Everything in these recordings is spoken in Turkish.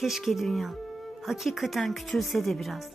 Keşke dünya hakikaten küçülse de biraz.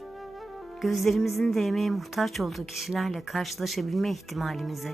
Gözlerimizin değmeye muhtaç olduğu kişilerle karşılaşabilme ihtimalimize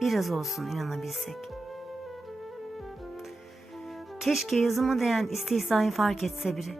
biraz olsun inanabilsek. Keşke yazıma değen istihzayı fark etse biri.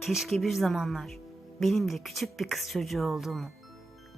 Keşke bir zamanlar benim de küçük bir kız çocuğu olduğumu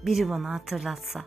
biri bana hatırlatsa.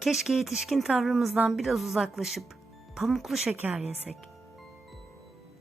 Keşke yetişkin tavrımızdan biraz uzaklaşıp pamuklu şeker yesek.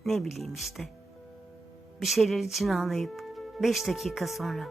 Ne bileyim işte. Bir şeyler için ağlayıp beş dakika sonra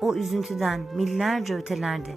o üzüntüden millerce ötelerde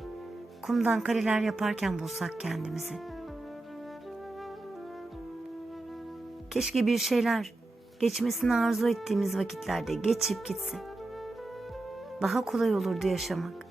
kumdan kareler yaparken bulsak kendimizi. Keşke bir şeyler geçmesini arzu ettiğimiz vakitlerde geçip gitse. Daha kolay olurdu yaşamak.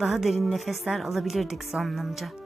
Daha derin nefesler alabilirdik zannımca.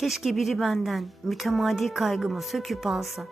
Keşke biri benden mütemadi kaygımı söküp alsa.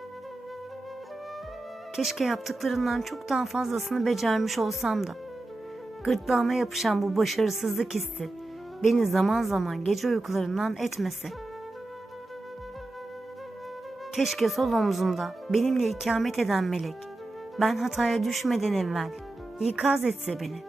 Keşke yaptıklarından çok daha fazlasını becermiş olsam da. Gırtlağıma yapışan bu başarısızlık hissi beni zaman zaman gece uykularından etmese. Keşke sol omzumda benimle ikamet eden melek ben hataya düşmeden evvel ikaz etse beni.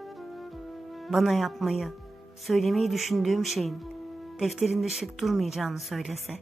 Bana yapmayı, söylemeyi düşündüğüm şeyin defterinde şık durmayacağını söylese.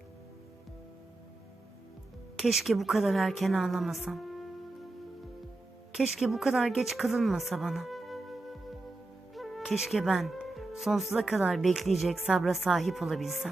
Keşke bu kadar erken ağlamasam. Keşke bu kadar geç kalınmasa bana. Keşke ben sonsuza kadar bekleyecek sabra sahip olabilsem.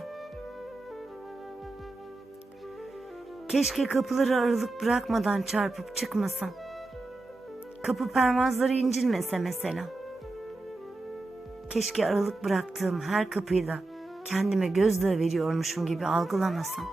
Keşke kapıları aralık bırakmadan çarpıp çıkmasam. Kapı pervazları incilmese mesela. Keşke aralık bıraktığım her kapıyı da kendime gözdağı veriyormuşum gibi algılamasam.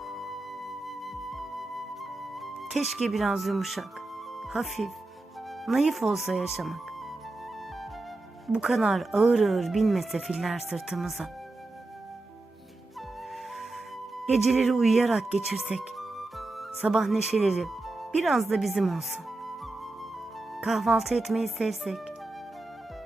Keşke biraz yumuşak, hafif, naif olsa yaşamak. Bu kadar ağır ağır binmese filler sırtımıza. Geceleri uyuyarak geçirsek, sabah neşeleri biraz da bizim olsa. Kahvaltı etmeyi sevsek,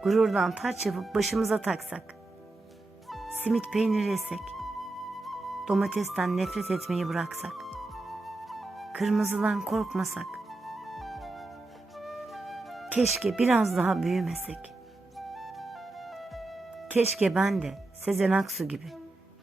gururdan taç yapıp başımıza taksak. Simit peynir yesek, domatesten nefret etmeyi bıraksak, kırmızıdan korkmasak, keşke biraz daha büyümesek. Keşke ben de Sezen Aksu gibi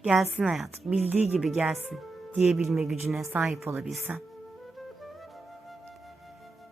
gelsin hayat bildiği gibi gelsin diyebilme gücüne sahip olabilsem.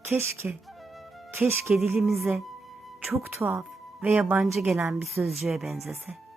Keşke, keşke dilimize çok tuhaf ve yabancı gelen bir sözcüğe benzese.